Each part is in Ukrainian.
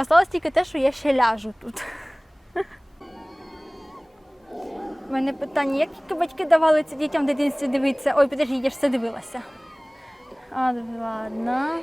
Осталось тільки те, що я ще ляжу тут. У мене питання, як батьки давали це дітям в дитинстві дивитися? Ой, підожди, я ж все дивилася. А, ладно.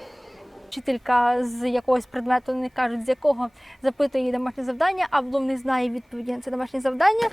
Вчителька з якогось предмету, не кажуть, з якого запитує її домашнє завдання, а Блум не знає відповіді на це домашнє завдання.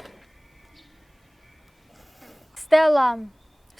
Стела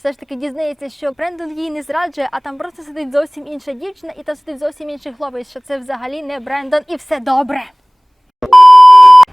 все ж таки дізнається, що Брендон її не зраджує, а там просто сидить зовсім інша дівчина, і там сидить зовсім інший хлопець, що це взагалі не Брендон, і все добре.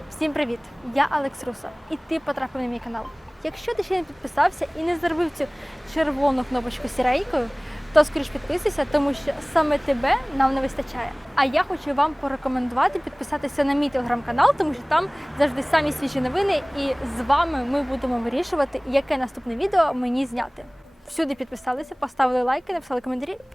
Всім привіт! Я Алекс Русо, і ти потрапив на мій канал. Якщо ти ще не підписався і не зробив цю червону кнопочку сірейкою, то скоріш підписуйся, тому що саме тебе нам не вистачає. А я хочу вам порекомендувати підписатися на мій телеграм-канал, тому що там завжди самі свіжі новини, і з вами ми будемо вирішувати, яке наступне відео мені зняти. Всюди підписалися, поставили лайки, написали коментарі.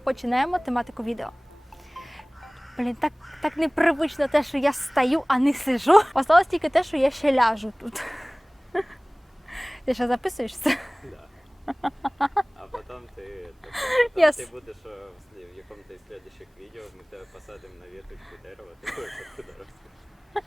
Починаємо тематику відео. Блін, так, так непривично те, що я стою, а не сижу. Осталось тільки те, що я ще ляжу тут. Ти ще записуєшся? А потом ты, это, Я потом с- ты будешь э, в сли- в каком-то из следующих видео, мы тебя посадим на веточку дерева, ты будешь оттуда растешь.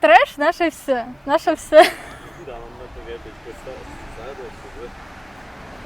Треш наше все. Наше все. Да, он на ту веточку са- садишь, и вот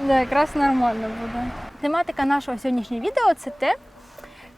Да, якраз нормально буде. Тематика нашого сьогоднішнього відео це те,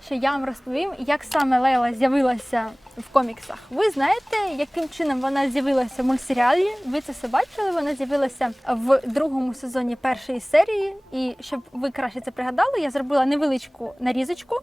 що я вам розповім, як саме Лейла з'явилася в коміксах. Ви знаєте, яким чином вона з'явилася в мультсеріалі? Ви це все бачили? Вона з'явилася в другому сезоні першої серії. І щоб ви краще це пригадали, я зробила невеличку нарізочку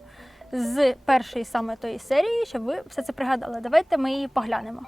з першої саме тої серії, щоб ви все це пригадали. Давайте ми її поглянемо.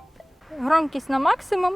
Громкість на максимум.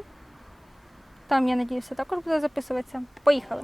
Там, я надіюся, також буде записуватися. Поїхали.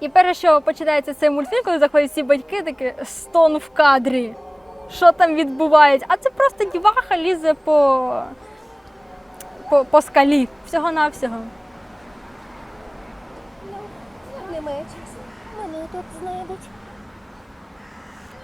І перше, що починається цей мультфільм, коли заходять всі батьки, таке стон в кадрі. Що там відбувається? А це просто діваха лізе по, по, по скалі. Всього-навсього. Ну, немає часу. Мене тут знайдуть.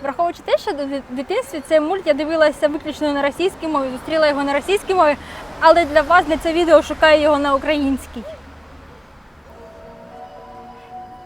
Враховуючи те, що в дитинстві цей мульт я дивилася виключно на російській мові, зустріла його на російській мові, але для вас для це відео шукаю його на українській.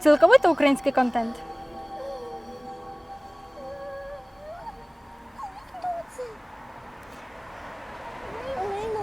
Цілковито український контент.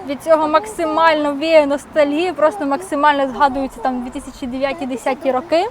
Від цього максимально віє ностальгії, просто максимально згадуються там 2009-2010 роки.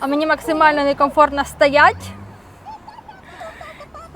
А мені максимально некомфортно стоять.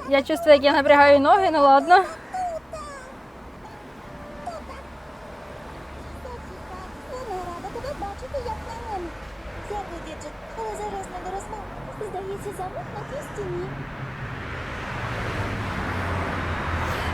Я чувствую, як я напрягаю ноги, ну ладно. вона рада тебе бачити, як на мене. Дякую, діджит, але зараз не до розмов. Здається, замок на тій стіні.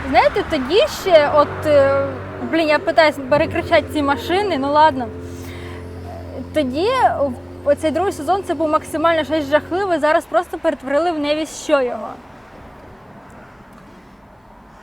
Знаєте, тоді ще, от, е, блін, я питаюсь перекричати ці машини, ну ладно. Тоді оцей другий сезон це був максимально щось жахливе, зараз просто перетворили в невість що його.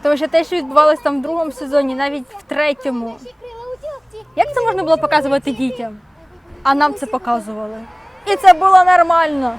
Тому що те, що відбувалося там в другому сезоні, навіть в третьому. Як це можна було показувати дітям? А нам це показували. І це було нормально.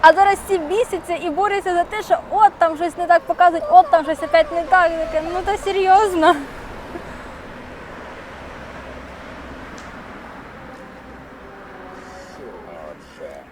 А зараз всі бісяться і борються за те, що от там щось не так показують, от там щось опять не так. Ну та серйозно.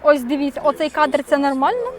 Ось дивіться, оцей кадр це нормально.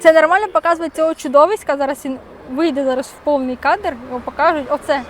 Це нормально показувати цього чудовиська. Зараз він вийде зараз в повний кадр, його покажуть. Оце.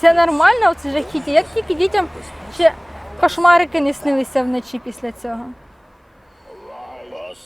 Це нормально, оце жахіття. Як тільки дітям ще кошмарики не снилися вночі після цього.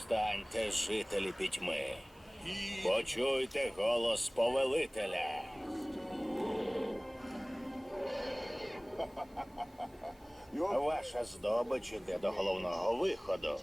Постаньте, жителі пітьми. Почуйте голос повелителя. Ваша здобич іде до головного виходу.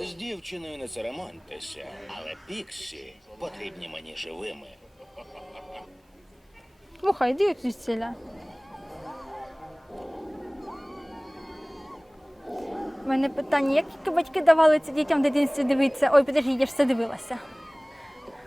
З дівчиною не церемоньтеся, але піксі потрібні мені живими. Ну, хай йди звідсіля. Мене питання, як тільки батьки давали це дітям в дитинстві дивитися? Ой, подожди, я ж все дивилася.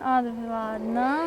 А, ладно.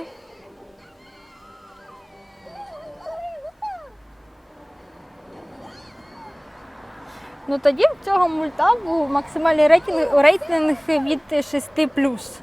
Ну тоді в цього мульта був максимальний рейтинг, рейтинг від 6+.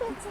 Безпеці.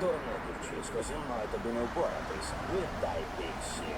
Дурне дівчисько, зі мною тобі не впоратись. Віддай Піксі.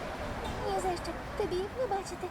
Ні за що. Тобі їх не бачити.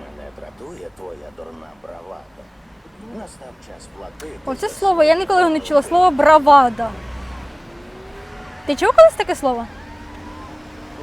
Мене дратує твоя дурна бравада. Настав час платити. Оце слово, я ніколи його не чула. Слово бравада. Ти чув колись таке слово?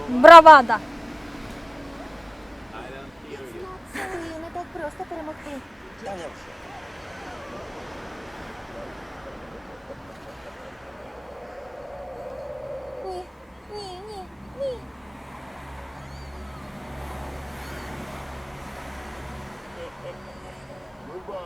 Бравада. Силою не так просто перемогти. Та невже? Ні, ні, ні.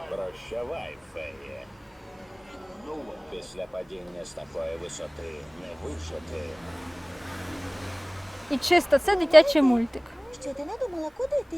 Прощавай, феє. Після падіння з такої висоти не вижити. І чисто це дитячий мультик. Що ти надумала, куди ти?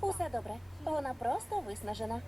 Усе добре. Вона просто виснажена.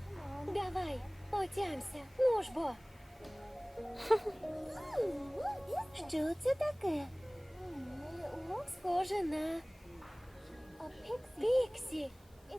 Давай, отямся. Ну ж бо. Що це таке? Схоже на Піксі.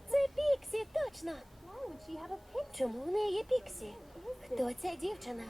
Це Піксі, точно. Чому в неї є Піксі? Хто ця дівчина?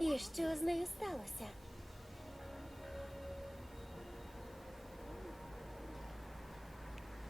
І що з нею сталося?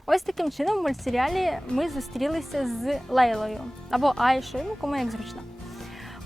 Ось таким чином в мультсеріалі ми зустрілися з Лейлою або Айшою, ну кому як зручно.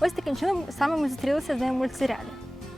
Ось таким чином саме ми зустрілися з нею в мультсеріалі.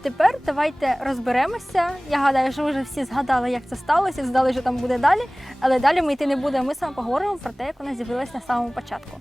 Тепер давайте розберемося. Я гадаю, що вже всі згадали, як це сталося, згадали, що там буде далі. Але далі ми йти не будемо. Ми саме поговоримо про те, як вона з'явилася на самому початку.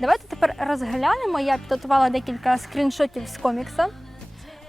Давайте тепер розглянемо. Я підготувала декілька скріншотів з комікса.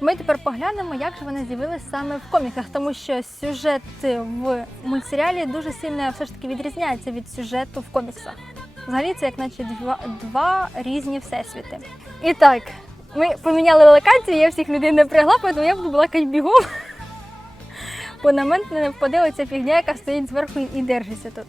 Ми тепер поглянемо, як же вона з'явилася саме в коміксах, тому що сюжет в мультсеріалі дуже сильно все ж таки відрізняється від сюжету в коміксах. Взагалі це як наче два, два різні всесвіти. І так, ми поміняли локацію, я всіх людей не пригла, тому я буду балакати бігом. Бо на мене не впаде оця фігня, яка стоїть зверху і держиться тут.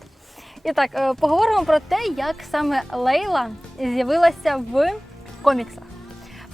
І так, е, поговоримо про те, як саме Лейла з'явилася в коміксах.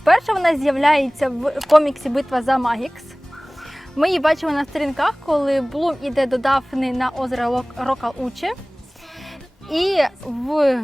Вперше вона з'являється в коміксі Битва за Магікс. Ми її бачимо на сторінках, коли Блум іде до Дафни на озеро Лок- Рока Учі. І в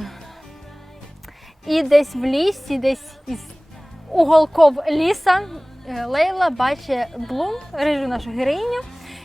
і десь в лісі, десь із уголков ліса е, Лейла бачить Блум, рижу нашу героїню,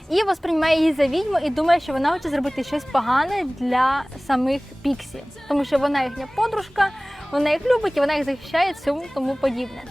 і восприймає її за відьму і думає, що вона хоче зробити щось погане для самих Піксі, тому що вона їхня подружка, вона їх любить і вона їх захищає цьому тому подібне.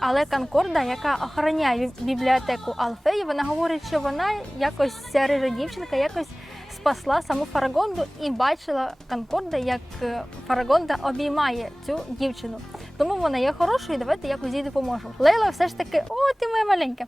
Але Конкорда, яка охороняє бібліотеку Алфеї, вона говорить, що вона якось ця рижа дівчинка якось спасла саму Фарагонду і бачила Конкорда, як е, Фарагонда обіймає цю дівчину. Тому вона є хорошою, давайте якось їй допоможемо. Лейла все ж таки, о, ти моя маленька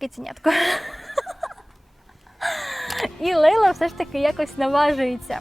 киценятко. І Лейла все ж таки якось наважується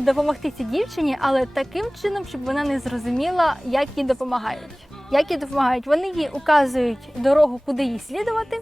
допомогти цій дівчині, але таким чином, щоб вона не зрозуміла, як їй допомагають. Як їй допомагають? Вони їй указують дорогу, куди їй слідувати,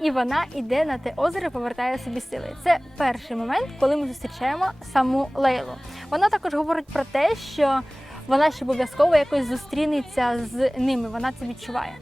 і вона йде на те озеро, повертає собі сили. Це перший момент, коли ми зустрічаємо саму Лейлу. Вона також говорить про те, що вона ще обов'язково якось зустрінеться з ними. Вона це відчуває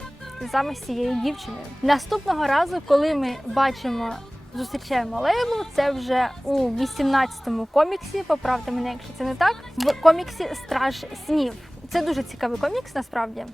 саме з цією дівчиною. Наступного разу, коли ми бачимо. Зустрічаємо Лейлу, це вже у 18-му коміксі. Поправте мене, якщо це не так. В коміксі Страж снів. Це дуже цікавий комікс, насправді,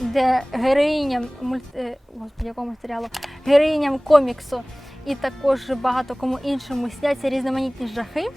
де героїням мульт... е, господи, якого серіалу, героїням коміксу і також багато кому іншому сняться різноманітні жахи.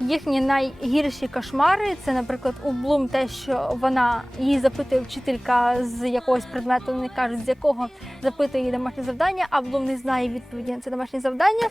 Їхні найгірші кошмари це, наприклад, у Блум те, що вона її запитує вчителька з якогось предмету, вони кажуть, з якого запитує її домашнє завдання, а Блум не знає відповіді на це домашнє завдання.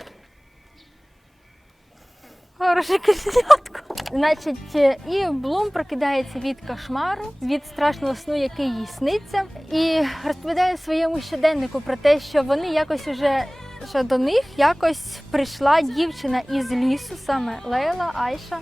Хороше кишенятко. Значить, і Блум прокидається від кошмару, від страшного сну, який їй сниться, і розповідає своєму щоденнику про те, що вони якось уже що до них якось прийшла дівчина із лісу, саме Лейла, Айша,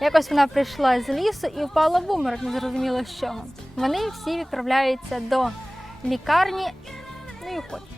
Якось вона прийшла з лісу і впала в уморок, не зрозуміло з чого. Вони всі відправляються до лікарні, ну і уходять.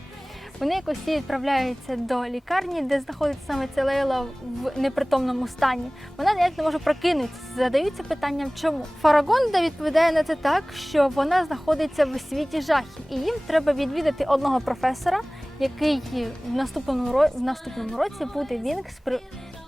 Вони якось всі відправляються до лікарні, де знаходиться саме ця Лейла в непритомному стані. Вона ніяк не може прокинутися. Задаються питанням, чому. Фарагонда відповідає на це так, що вона знаходиться в світі жахів, і їм треба відвідати одного професора, який в наступному ро- в наступному році буде Вінкс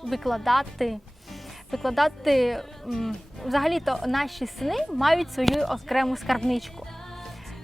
викладати. Викладати взагалі-то наші сни мають свою окрему скарбничку.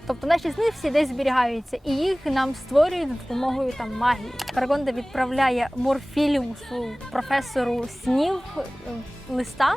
Тобто наші сни всі десь зберігаються, і їх нам створюють за допомогою там магії. Парагонда відправляє Морфіліусу професору снів е, листа.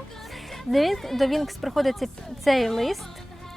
Вінкс, до Вінкс приходить цей, лист,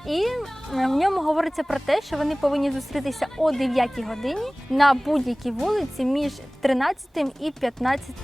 і е, в ньому говориться про те, що вони повинні зустрітися о 9 годині на будь-якій вулиці між 13 і 15,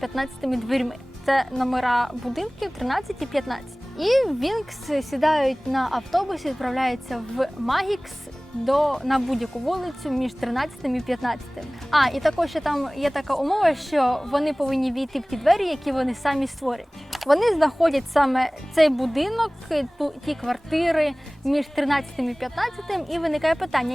15 дверьми. Це номера будинків 13 і 15. І Вінкс сідають на автобус і відправляються в Магікс до на будь-яку вулицю між 13 і 15. А і також ще там є така умова, що вони повинні війти в ті двері, які вони самі створять. Вони знаходять саме цей будинок, ту ті квартири між 13 і 15, і виникає питання,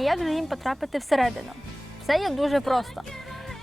як же їм потрапити всередину. Це є дуже просто.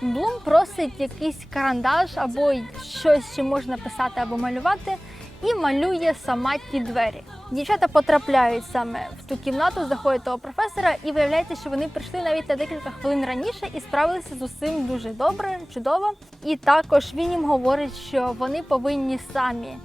Блум просить якийсь карандаш або щось, що можна писати або малювати, і малює сама ті двері. Дівчата потрапляють саме в ту кімнату, заходять того професора, і виявляється, що вони прийшли навіть на декілька хвилин раніше і справилися з усім дуже добре, чудово. І також він їм говорить, що вони повинні самі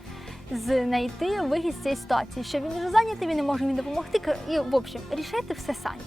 знайти вихід з цієї ситуації, що він вже зайнятий, він не може їм допомогти. І в общем, рішайте все самі.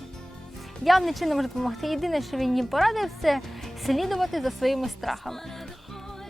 Я нічим не можу допомогти. Єдине, що він їм порадив, це слідувати за своїми страхами.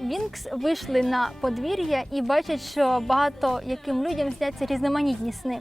Вінкс вийшли на подвір'я і бачать, що багато яким людям сняться різноманітні сни.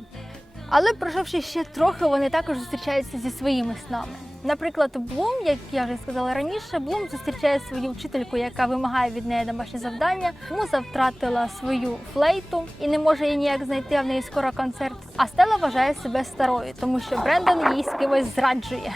Але пройшовши ще трохи, вони також зустрічаються зі своїми снами. Наприклад, Блум, як я вже сказала раніше, Блум зустрічає свою вчительку, яка вимагає від неї домашнє завдання. Муза втратила свою флейту і не може її ніяк знайти, а в неї скоро концерт. А Стела вважає себе старою, тому що Брендон її з кимось зраджує.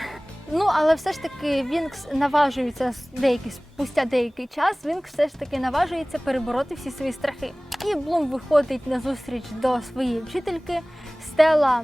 Ну, але все ж таки Вінкс наважується деякий спустя деякий час. Вінкс все ж таки наважується перебороти всі свої страхи. І Блум виходить на зустріч до своєї вчительки. Стела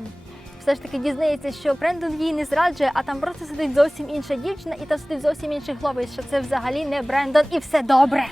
все ж таки дізнається, що Брендон її не зраджує, а там просто сидить зовсім інша дівчина, і там сидить зовсім інший хлопець, що це взагалі не Брендон, і все добре.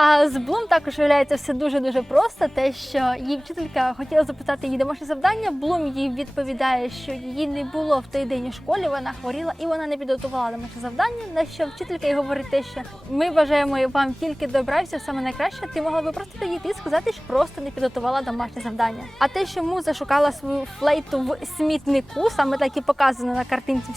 А з Блум також виявляється все дуже дуже просто. Те, що її вчителька хотіла запитати її домашнє завдання. Блум їй відповідає, що її не було в той день у школі, вона хворіла і вона не підготувала домашнє завдання. На що вчителька їй говорить те, що ми бажаємо вам тільки добра, і все саме найкраще. Ти могла би просто підійти і сказати, що просто не підготувала домашнє завдання. А те, що муза шукала свою флейту в смітнику, саме так і показано на картинці в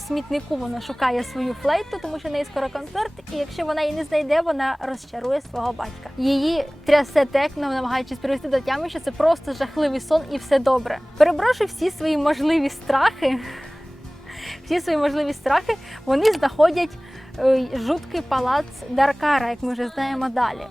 смітнику. Вона шукає свою флейту, тому що в неї скоро концерт. І якщо вона її не знайде, вона розчарує свого батька. Її трясе текно, намагаючись привести до тями, що це просто жахливий сон і все добре. Перебравши всі свої можливі страхи, всі свої можливі страхи, вони знаходять е, жуткий палац Даркара, як ми вже знаємо далі.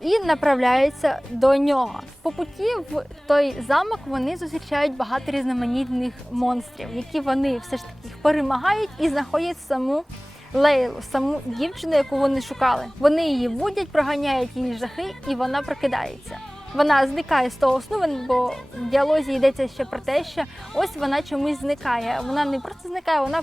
І направляються до нього. По путі в той замок вони зустрічають багато різноманітних монстрів, які вони все ж таки перемагають і знаходять саму Лейлу, саму дівчину, яку вони шукали. Вони її будять, проганяють її жахи, і вона прокидається. Вона зникає з того сну, бо в діалозі йдеться ще про те, що ось вона чомусь зникає. Вона не просто зникає, вона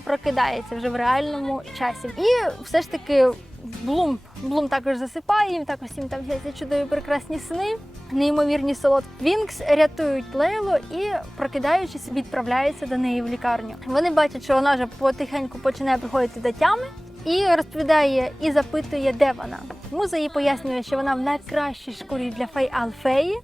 прокидається вже в реальному часі. І все ж таки Блум, Блум також засипає, їм також всім там сняться чудові прекрасні сни, неймовірні солодкі. Вінкс рятують Лейлу і, прокидаючись, відправляються до неї в лікарню. Вони бачать, що вона вже потихеньку починає приходити до тями. І розповідає і запитує, де вона. Муза їй пояснює, що вона в найкращій шкурі для фей Алфеї.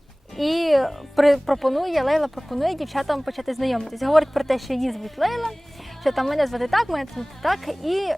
І при, пропонує, Лейла пропонує дівчатам почати знайомитись. Говорить про те, що її звуть Лейла, що там мене звати так, мене звати так, і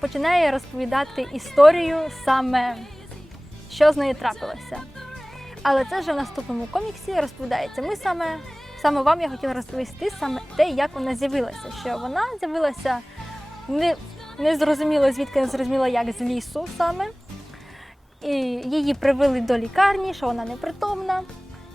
починає розповідати історію саме, що з нею трапилося. Але це вже в наступному коміксі розповідається. Ми саме, саме вам я хотіла розповісти саме те, як вона з'явилася. Що вона з'явилася не, не зрозуміло, звідки не зрозуміло, як з лісу саме. І її привели до лікарні, що вона непритомна,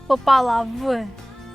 попала в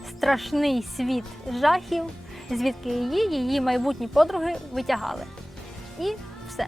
страшний світ жахів, звідки її, її майбутні подруги витягали. І все.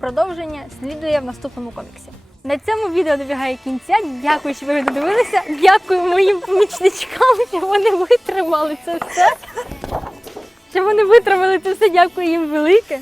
Продовження слідує в наступному коміксі. На цьому відео добігає кінця. Дякую, що ви додивилися. Дякую моїм помічничкам, що вони витримали це все. Що вони витримали це все. Дякую їм велике.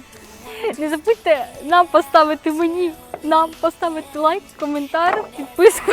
Не забудьте нам поставити мені, нам поставити лайк, коментар, підписку.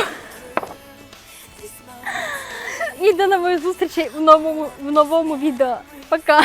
І до нової зустрічі в новому, в новому відео. Пока!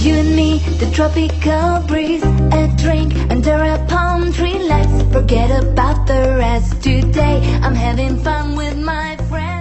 You and me, the tropical breeze A drink under a palm tree. Let's forget about the rest Today. I'm having fun with my friends.